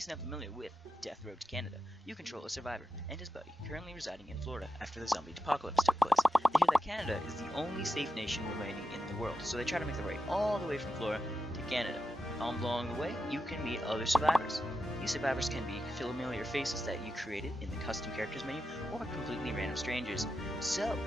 case not familiar with Death Road to Canada, you control a survivor and his buddy currently residing in Florida after the zombie apocalypse took place. They hear that Canada is the only safe nation remaining in the world, so they try to make their way all the way from Florida to Canada. Along the way, you can meet other survivors. These survivors can be familiar faces that you created in the custom characters menu, or completely random strangers. So,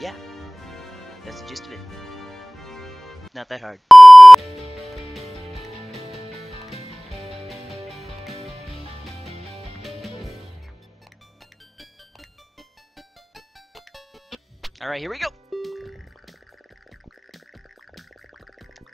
yeah, that's the gist of it. Not that hard. Alright, here we go!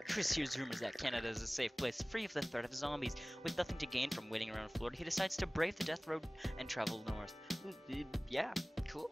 Chris hears rumors that Canada is a safe place, free of the threat of zombies. With nothing to gain from waiting around Florida, he decides to brave the death road and travel north. Hmm, yeah, cool.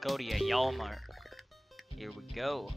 Go to your Walmart. Here we go.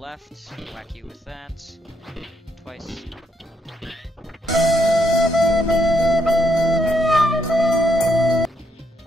Left. Whack you with that. Twice.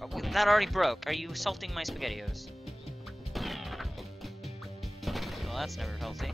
Oh, that already broke. Are you salting my SpaghettiOs? Well, that's never healthy.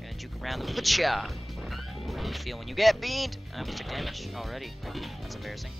Gonna juke around the butcha. You feel when you get beamed? I almost took damage already. That's embarrassing.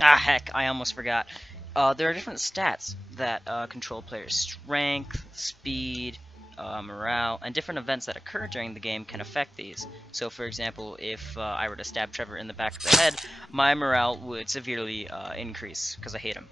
Ah, heck, I almost forgot. Uh, there are different stats that uh, control players' strength, speed, uh, morale, and different events that occur during the game can affect these. So, for example, if uh, I were to stab Trevor in the back of the head, my morale would severely uh, increase because I hate him.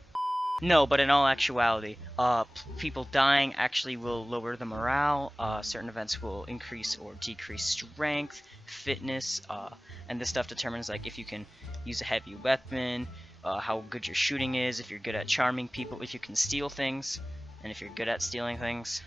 No, but in all actuality, uh, people dying actually will lower the morale. Uh, certain events will increase or decrease strength, fitness, uh, and this stuff determines like if you can use a heavy weapon, uh, how good your shooting is, if you're good at charming people, if you can steal things, and if you're good at stealing things.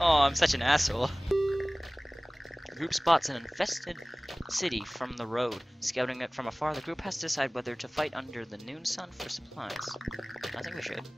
Oh, I'm such an asshole. Group spots an infested city from the road. Scouting it from afar, the group has to decide whether to fight under the noon sun for supplies. I think we should.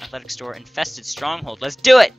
Athletic store infested stronghold. Let's do it!